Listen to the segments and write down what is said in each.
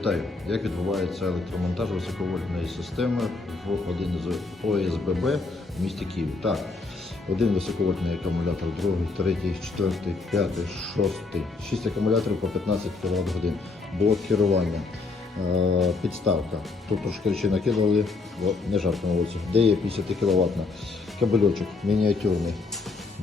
Вітаю, як відбувається електромонтаж високовольтної системи в один з ОСББ в місті Київ. Так, один високовольтний акумулятор, другий, третій, четвертий, п'ятий, шостий, шість акумуляторів по 15 кВт годин. Блок керування, е, підставка. Тут трошки ще накидали, не жарко на вулиці. Де є 50 кВт. Кабельочок мініатюрний.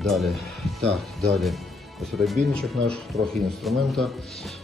Далі, так, далі. Ось ребінчик наш, трохи інструмента.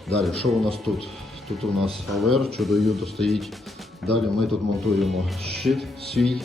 Далі, що у нас тут? Тут у нас АВР, чудо-юдо стоїть. Далі ми тут монтуємо щит свій,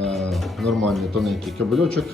е, нормальний тоненький кабельочок.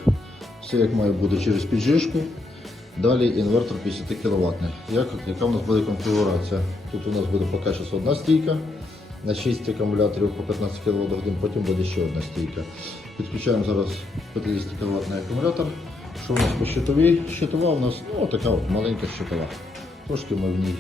Все як має бути через піджишку. Далі інвертор 50 кВт. Як, яка у нас буде конфігурація? Тут у нас буде поки що одна стійка на 6 акумуляторів по 15 кВт годин, потім буде ще одна стійка. Підключаємо зараз 50 кВт акумулятор. Що у нас по щитовій? Щитова у нас ну, така от маленька щитова. Трошки ми в ній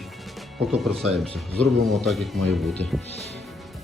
покопресаємося. Зробимо так, як має бути.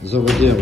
Заведемо.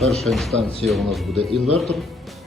Перша інстанція у нас буде інвертор.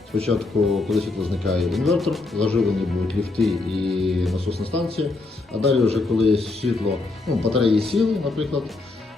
Спочатку, коли світло зникає інвертор, заживлені будуть ліфти і насосна станція. А далі, вже коли світло, ну, батареї сіли, наприклад,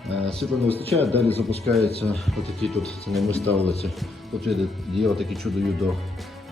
е, світла не вистачає, далі запускається отакі тут, це не ми ставили це. Тут є, є отакі чудові до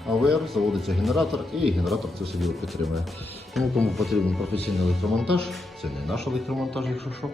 АВР, заводиться генератор і генератор це все підтримує. Тому кому потрібен професійний електромонтаж, це не наш електромонтаж, якщо що.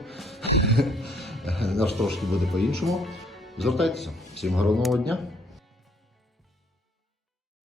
Наш трошки буде по-іншому. Звертайтеся. Всім гарного дня!